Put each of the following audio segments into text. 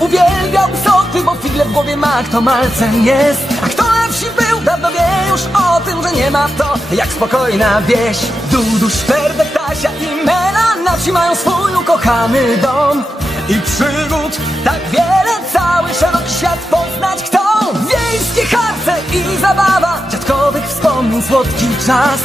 uwielbiał psoty, bo figle w głowie ma, kto malcem jest. A kto na wsi był, dawno wie już o tym, że nie ma to jak spokojna wieś. Dudu, Szperdek, Tasia i Mela na wsi mają swój ukochany dom. I przygód tak wiele, cały szeroki świat poznać kto. Wiejskie harce i zabawa, dziadkowych wspomnień słodki czas.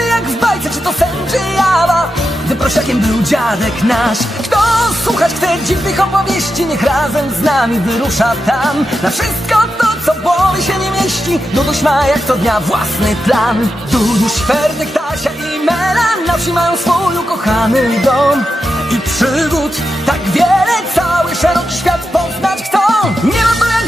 Jak w bajce, czy to sen, czy jawa. Gdy prosiakiem był dziadek nasz. Kto słuchać chce dziwnych opowieści Niech razem z nami wyrusza tam. Na wszystko to, co w głowie się nie mieści. Duduś ma jak co dnia własny plan. Duduś, Ferdek, Tasia i Mela Na wsi mają swój ukochany dom. I przygód tak wiele Cały szeroki świat poznać kto Nie ma to jak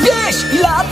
wieś i lata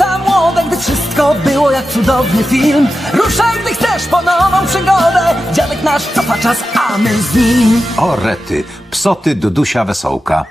młode Gdy wszystko było jak cudowny film Ruszaj gdy chcesz po nową przygodę Dziadek nasz cofa czas, a my z nim O rety, psoty Dudusia Wesołka.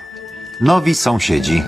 Nowi sąsiedzi.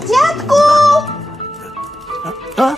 Dziadku! A?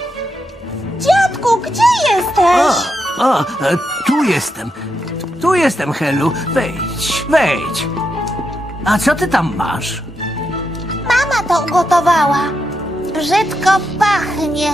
Dziadku, gdzie jesteś? O, e, tu jestem. Tu jestem, Helu. Wejdź, wejdź. A co ty tam masz? Mama to ugotowała. Brzydko pachnie.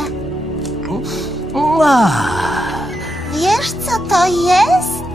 Wiesz, co to jest?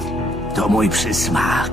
to mój przysmak.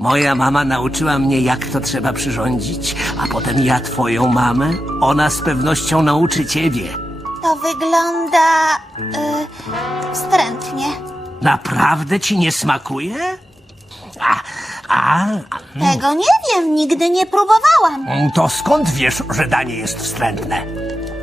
Moja mama nauczyła mnie, jak to trzeba przyrządzić, a potem ja twoją mamę. Ona z pewnością nauczy ciebie. To wygląda... Y, wstrętnie. Naprawdę ci nie smakuje? A, Tego nie wiem, nigdy nie próbowałam. to skąd wiesz, że danie jest wstrętne?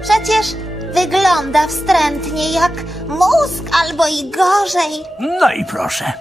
Przecież wygląda wstrętnie jak mózg albo i gorzej. No i proszę.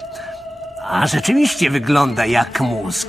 A rzeczywiście wygląda jak mózg.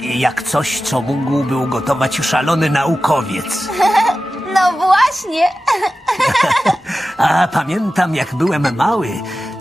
I jak coś, co mógłby ugotować szalony naukowiec. No właśnie. A pamiętam, jak byłem mały.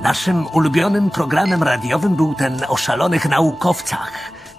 Naszym ulubionym programem radiowym był ten o szalonych naukowcach.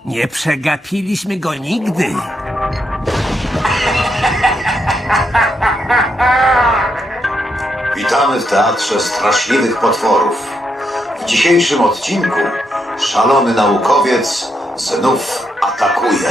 Nie przegapiliśmy go nigdy. Witamy w Teatrze Straszliwych Potworów. W dzisiejszym odcinku szalony naukowiec znów atakuje.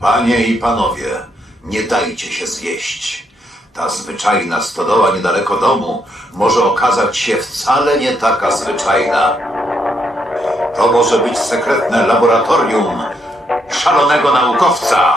Panie i panowie, nie dajcie się zjeść. Ta zwyczajna stodoła niedaleko domu może okazać się wcale nie taka zwyczajna. To może być sekretne laboratorium szalonego naukowca.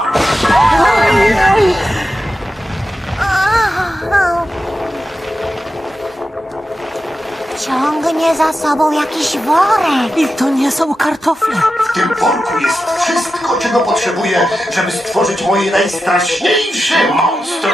Ciągnie za sobą jakiś worek. I to nie są kartofle. W tym worku jest wszystko, czego potrzebuję, żeby stworzyć moje najstraszniejsze monstro.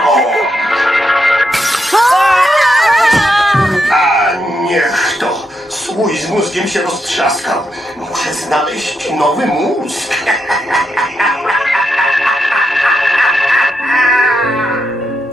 A niech to. Słój z mózgiem się roztrzaskał. Muszę znaleźć nowy mózg.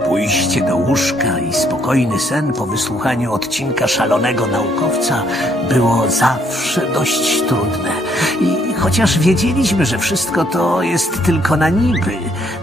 Pójście do łóżka i spokojny sen po wysłuchaniu odcinka szalonego naukowca było zawsze dość trudne. I chociaż wiedzieliśmy, że wszystko to jest tylko na niby,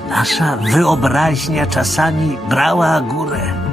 nasza wyobraźnia czasami brała górę.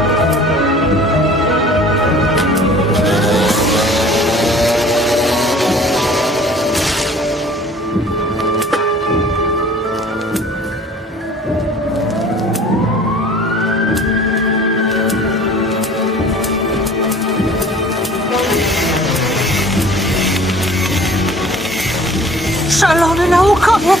Szalony naukowiec!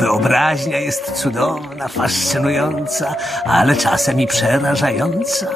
Wyobraźnia jest cudowna, fascynująca, ale czasem i przerażająca.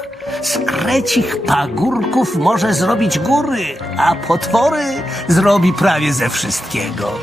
Z krecich pagórków może zrobić góry, a potwory zrobi prawie ze wszystkiego.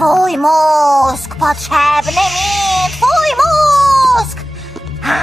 Mi swój mózg! Potrzebny mi twój mózg! Ha!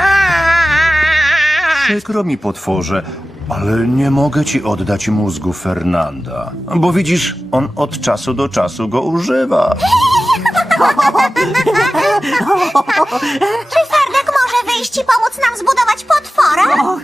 Przykro mi, potworze, ale nie mogę ci oddać mózgu Fernanda. Bo widzisz, on od czasu do czasu go używa. Czy Ferdek może wyjść i pomóc nam zbudować potwora? Och,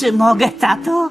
czy mogę, tato?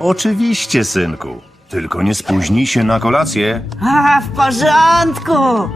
Oczywiście, synku. Tylko nie spóźnij się na kolację. A, w porządku.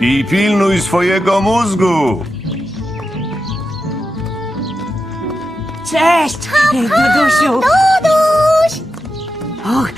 I pilnuj swojego mózgu. Cześć, Dudusiu. Duduś! Och,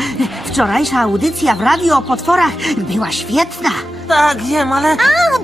wczorajsza audycja w radiu o potworach była świetna. Tak, wiem, ale... Ach,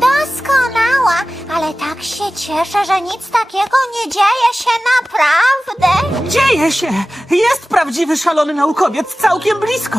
Ale tak się cieszę, że nic takiego nie dzieje się naprawdę! Dzieje się! Jest prawdziwy szalony naukowiec całkiem blisko!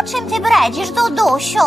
O czym ty bredzisz, Dudusiu?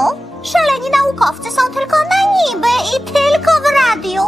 Szaleni naukowcy są tylko na niby i tylko w radiu.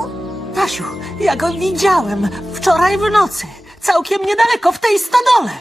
Tasiu, ja go widziałem wczoraj w nocy, całkiem niedaleko w tej stodole.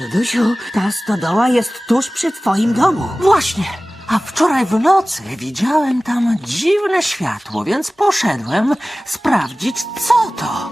Dudusiu, ta stodoła jest tuż przy twoim domu. Właśnie, a wczoraj w nocy widziałem tam dziwne światło, więc poszedłem sprawdzić, co to.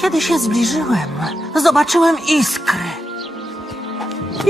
Kiedy się zbliżyłem, zobaczyłem iskry.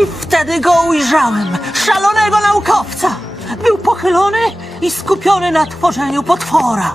I wtedy go ujrzałem, szalonego naukowca. Był pochylony i skupiony na tworzeniu potwora.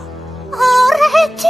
O, rety!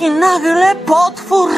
I nagle potwór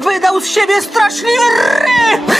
wydał z siebie straszliwy ryk!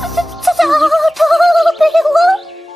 Co to, to było?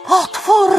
Potwór!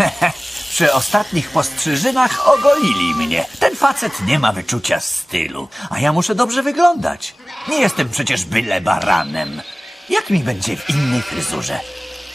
Przy ostatnich postrzyżynach ogoili mnie. Ten facet nie ma wyczucia stylu, a ja muszę dobrze wyglądać. Nie jestem przecież byle baranem. Jak mi będzie w innej fryzurze?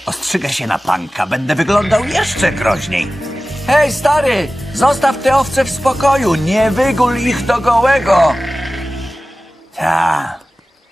Ostrzygę się na panka, będę wyglądał jeszcze groźniej. Hej, stary! Zostaw te owce w spokoju, nie wygul ich do gołego! Ta,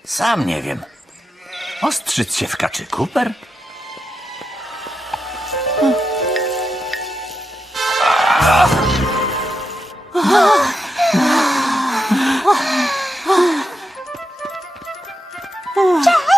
sam nie wiem. Ostrzyc się w kaczy Cooper?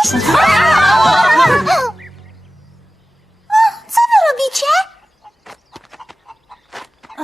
Co wy robicie? E,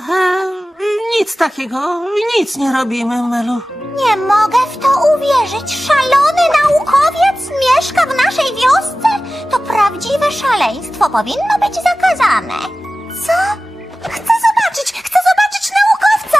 nic takiego, nic nie robimy, Melu. Nie mogę w to uwierzyć. Szalony naukowiec mieszka w naszej wiosce? To prawdziwe szaleństwo. Powinno być zakazane. Co? Chcę zobaczyć! Chcę zobaczyć naukowca!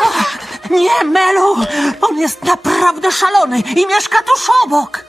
Nie, Melu! On jest naprawdę szalony i mieszka tuż obok!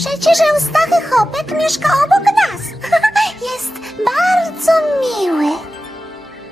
Przecież Eustachy Chopek mieszka obok nas. Jest bardzo miły.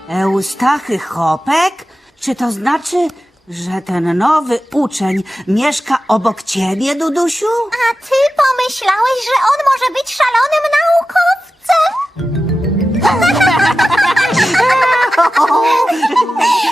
Eustachy Chopek? Czy to znaczy, że ten nowy uczeń mieszka obok ciebie, Dudusiu? A ty pomyślałeś, że on może być szalonym naukowcem?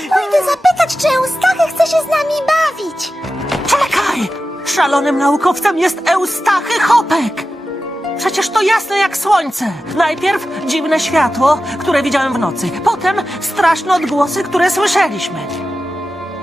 Pójdę zapytać, czy Eustachy chce się z nami bawić. Czekaj! Szalonym naukowcem jest Eustachy Chopek! Przecież to jasne jak słońce. Najpierw dziwne światło, które widziałem w nocy. Potem straszne odgłosy, które słyszeliśmy.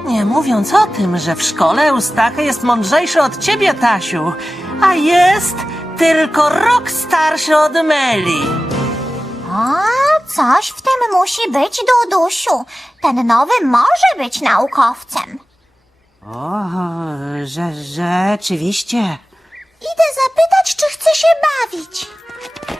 Nie mówiąc o tym, że w szkole Eustachy jest mądrzejszy od ciebie, Tasiu. A jest tylko rok starszy od Meli. O, coś w tym musi być, Dudusiu. Ten nowy może być naukowcem. O, że rzeczywiście. Idę zapytać, czy chce się bawić.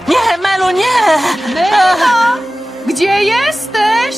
Nie, Melu, nie! Gdzie jesteś?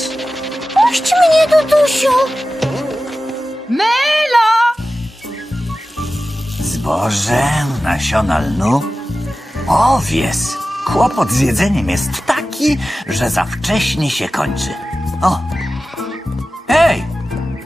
Puść mnie, Dudusiu. Melo! Zboże, nasiona lnu, owies. Kłopot z jedzeniem jest taki, że za wcześnie się kończy. O! Hej!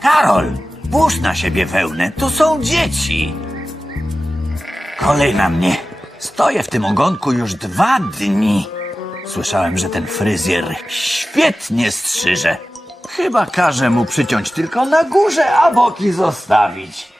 Karol! Puść na siebie wełnę, tu są dzieci! Kolej na mnie. Stoję w tym ogonku już dwa dni. Słyszałem, że ten fryzjer świetnie strzyże. Chyba każe mu przyciąć tylko na górze, a boki zostawić.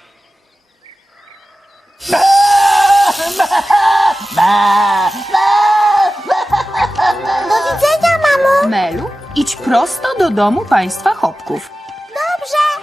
Do widzenia, mamo. Melu, idź prosto do domu państwa Hopków. Dobrze.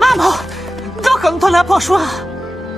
Mamo, dokąd ona poszła?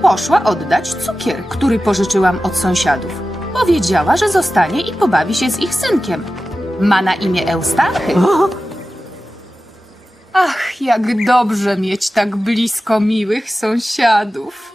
Poszła oddać cukier, który pożyczyłam od sąsiadów. Powiedziała, że zostanie i pobawi się z ich synkiem. Ma na imię Eustachy. Ach, jak dobrze mieć tak blisko miłych sąsiadów.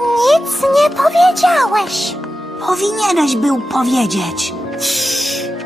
Nic nie powiedziałeś. Powinieneś był powiedzieć.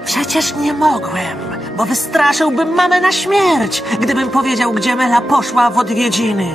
Przecież nie mogłem, bo wystraszyłbym mamę na śmierć, gdybym powiedział, gdzie Mela poszła w odwiedziny.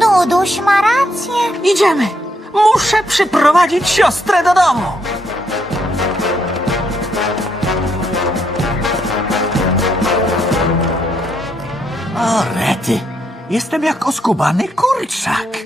Duduś ma rację. Idziemy! Muszę przyprowadzić siostrę do domu! O, rety. Jestem jak oskubany kurczak.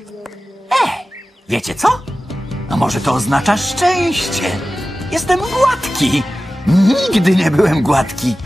E, wiecie co? No może to oznacza szczęście. Jestem gładki. Nigdy nie byłem gładki.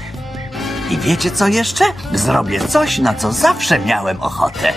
I wiecie co jeszcze? Zrobię coś, na co zawsze miałem ochotę.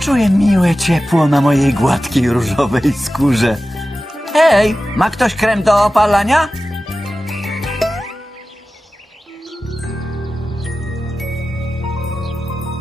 Czuję miłe ciepło na mojej gładkiej różowej skórze. Hej, ma ktoś krem do opalania?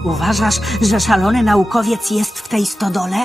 Uważasz, że szalony naukowiec jest w tej stodole?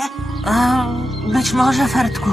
A, być może, Fertku.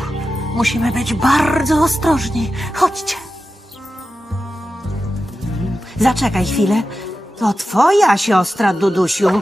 Musimy być bardzo ostrożni. Chodźcie. Zaczekaj chwilę. To twoja siostra, Dudusiu.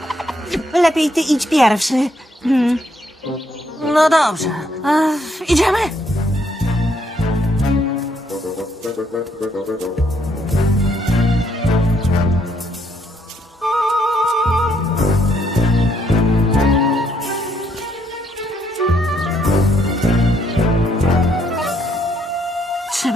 Lepiej ty idź pierwszy. No dobrze. E, idziemy?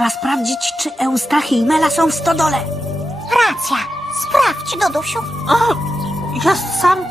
Trzeba sprawdzić, czy Eustachy i Mela są w stodole. Racja. Sprawdź, Dudusiu. O, jest sam.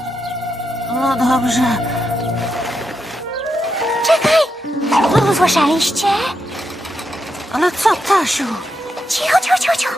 No dobrze. Czekaj. Słyszeliście? Ale co, Tasiu? Cicho, cicho, cicho, cicho.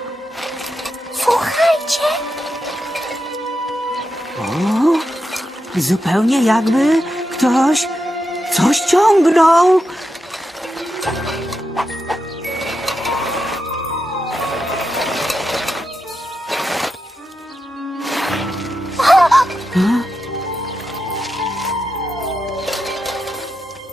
Słuchajcie. Zupełnie jakby ktoś coś ciągnął.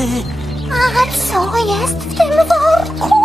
Eustachy. A co jest w tym worku?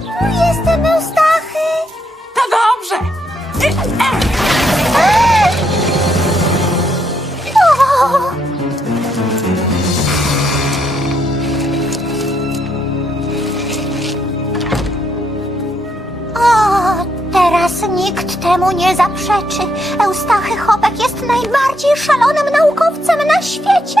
Zaprzeczy. Eustachy Hopek jest najbardziej szalonym naukowcem na świecie.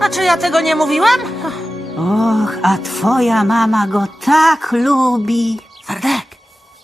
A czy ja tego nie mówiłem? Och, a twoja mama go tak lubi. Ferdek,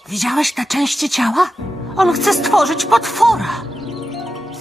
widziałeś te części ciała? On chce stworzyć potwora.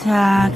Tak,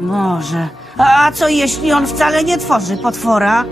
może. A co jeśli on wcale nie tworzy potwora?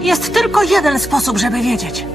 Jest tylko jeden sposób, żeby wiedzieć.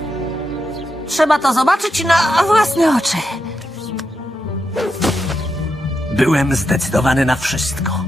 Trzeba to zobaczyć na własne oczy. Byłem zdecydowany na wszystko.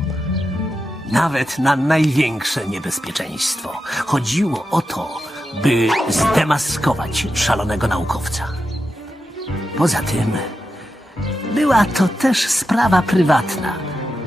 Nawet na największe niebezpieczeństwo. Chodziło o to, by zdemaskować szalonego naukowca. Poza tym, była to też sprawa prywatna.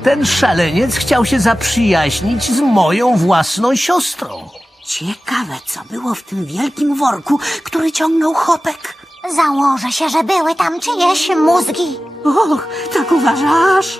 Ten szaleniec chciał się zaprzyjaźnić z moją własną siostrą. Ciekawe, co było w tym wielkim worku, który ciągnął chopek. Założę się, że były tam czyjeś mózgi. Och, tak uważasz?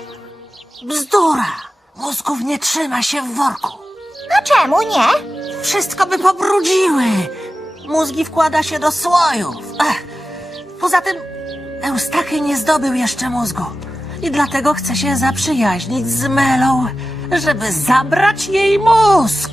Bzdura! Mózgów nie trzyma się w worku. A czemu nie? Wszystko by pobrudziły. Mózgi wkłada się do słojów. Ech. Poza tym Eustachy nie zdobył jeszcze mózgu. I dlatego chce się zaprzyjaźnić z Melą, żeby zabrać jej mózg.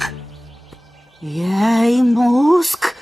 Jej mózg?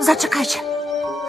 Zaczekajcie.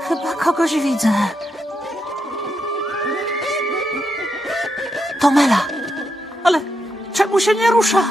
Chyba kogoś widzę. To Mela. Ale czemu się nie rusza?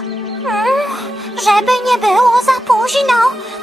Żeby nie było za późno.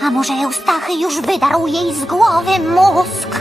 A może Eustachy już wydarł jej z głowy mózg?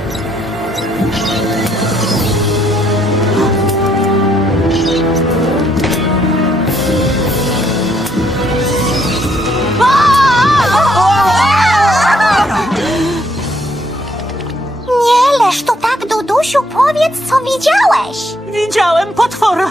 Nie leż tu tak, Dudusiu, powiedz, co widziałeś. Widziałem potwora.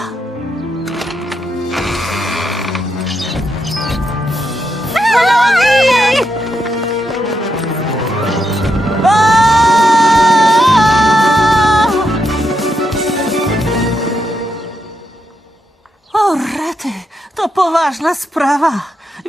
O, rety, to poważna sprawa.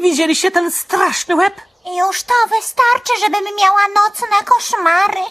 Widzieliście ten straszny łeb? Już to wystarczy, żebym miała nocne koszmary.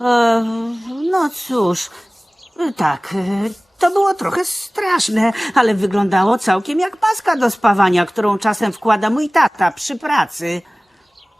E, no cóż, tak, e, to było trochę straszne, ale wyglądało całkiem jak paska do spawania, którą czasem wkłada mój tata przy pracy.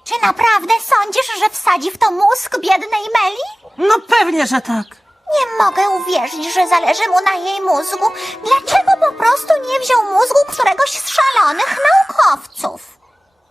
Czy naprawdę sądzisz, że wsadzi w to mózg biednej Meli? No pewnie, że tak. Nie mogę uwierzyć, że zależy mu na jej mózgu. Dlaczego po prostu nie wziął mózgu któregoś z szalonych naukowców?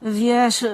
Wiesz,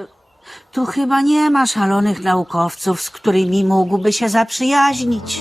tu chyba nie ma szalonych naukowców, z którymi mógłby się zaprzyjaźnić.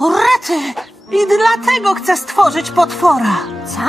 O, rety! I dlatego chcę stworzyć potwora. Co?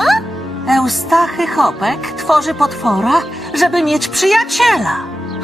Eustachy Hopek tworzy potwora, żeby mieć przyjaciela.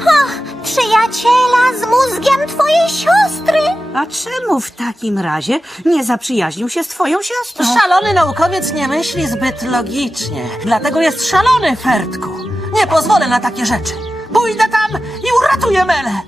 Ha, przyjaciela z mózgiem twojej siostry. A czemu w takim razie nie zaprzyjaźnił się z twoją siostrą? Szalony naukowiec nie myśli zbyt logicznie. Dlatego jest szalony, Fertku. Nie pozwolę na takie rzeczy. Pójdę tam i uratuję Melę.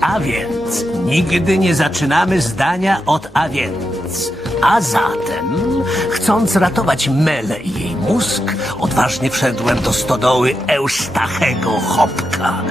A więc nigdy nie zaczynamy zdania od a więc. A zatem, chcąc ratować Melę i jej mózg, odważnie wszedłem do stodoły Eustachego Hopka.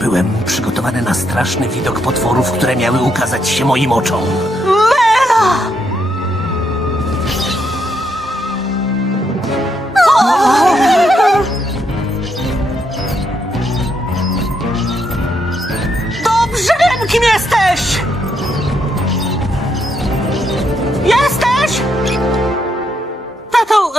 Byłem przygotowany na straszny widok potworów, które miały ukazać się moim oczom.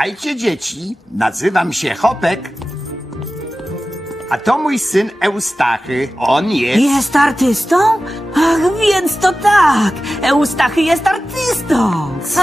Witajcie dzieci, nazywam się Hopek. A to mój syn Eustachy. On jest... Jest artystą? Ach, więc to tak! Eustachy jest artystą! Co?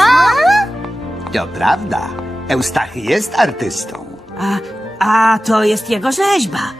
To prawda, Eustachy jest artystą. A, a to jest jego rzeźba.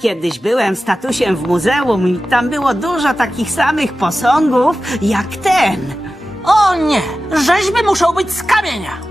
Kiedyś byłem statusiem w muzeum i tam było dużo takich samych posągów jak ten. O nie! Rzeźby muszą być z kamienia.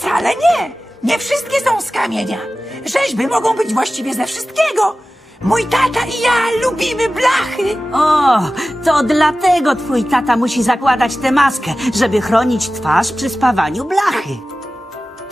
Wcale nie! Nie wszystkie są z kamienia. Rzeźby mogą być właściwie ze wszystkiego. Mój tata i ja lubimy blachy. O, to dlatego twój tata musi zakładać tę maskę, żeby chronić twarz przy spawaniu blachy.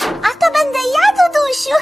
A to będę ja, Dudusiu.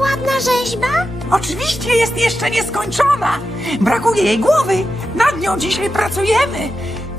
Ładna rzeźba? Oczywiście jest jeszcze nieskończona. Brakuje jej głowy. Nad nią dzisiaj pracujemy.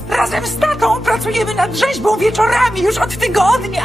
Razem z tatą pracujemy nad rzeźbą wieczorami już od tygodnia.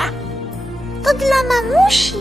To dla mamusi.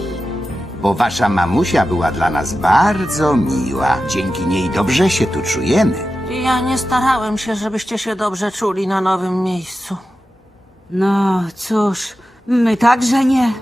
Bo wasza mamusia była dla nas bardzo miła. Dzięki niej dobrze się tu czujemy. Ja nie starałem się, żebyście się dobrze czuli na nowym miejscu. No cóż, my także nie.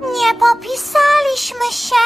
Nie popisaliśmy się.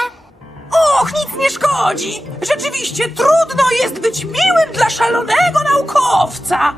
Och, nic nie szkodzi. Rzeczywiście trudno jest być miłym dla szalonego naukowca.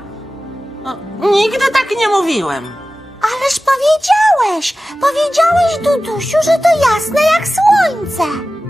No, nigdy tak nie mówiłem. Ależ powiedziałeś, powiedziałeś, Dudusiu, że to jasne jak słońce.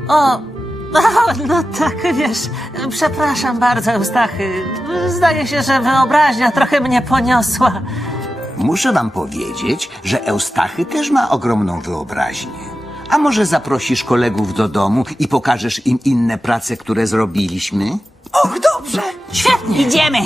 O, o, no tak, wiesz, przepraszam bardzo, Eustachy. Zdaje się, że wyobraźnia trochę mnie poniosła. Muszę wam powiedzieć, że Eustachy też ma ogromną wyobraźnię. A może zaprosisz kolegów do domu i pokażesz im inne prace, które zrobiliśmy? Och, dobrze! Świetnie! Idziemy!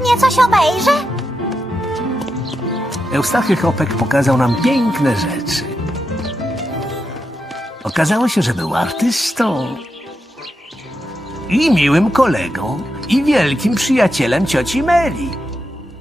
Chętnie coś obejrzę. Eustachy Chopek pokazał nam piękne rzeczy. Okazało się, że był artystą i miłym kolegą i wielkim przyjacielem cioci Meli.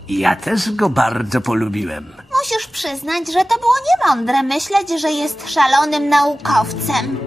Ja też go bardzo polubiłem. Musisz przyznać, że to było niemądre myśleć, że jest szalonym naukowcem.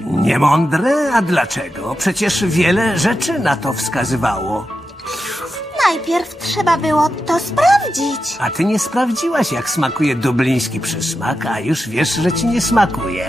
Niemądre? A dlaczego? Przecież wiele rzeczy na to wskazywało. Najpierw trzeba było to sprawdzić. A ty nie sprawdziłaś, jak smakuje dubliński przysmak, a już wiesz, że ci nie smakuje.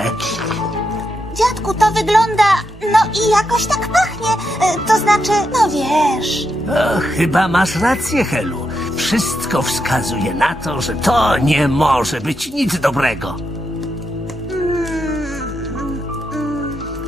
Dziadku, to wygląda... No i jakoś tak pachnie. E, To znaczy, no wiesz... O, chyba masz rację, Helu. Wszystko wskazuje na to, że to nie może być nic dobrego.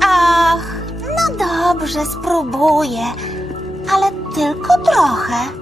Ach, no dobrze, spróbuję. Ale tylko trochę.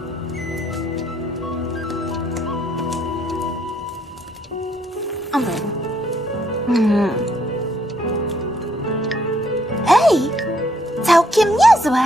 Mm. Ej, całkiem niezłe.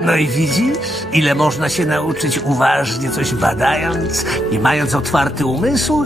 No i widzisz, ile można się nauczyć uważnie coś badając i mając otwarty umysł?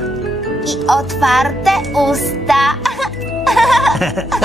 I otwarte usta.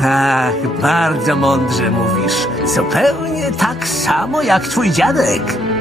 Tak, bardzo mądrze mówisz. Zupełnie tak samo jak twój dziadek.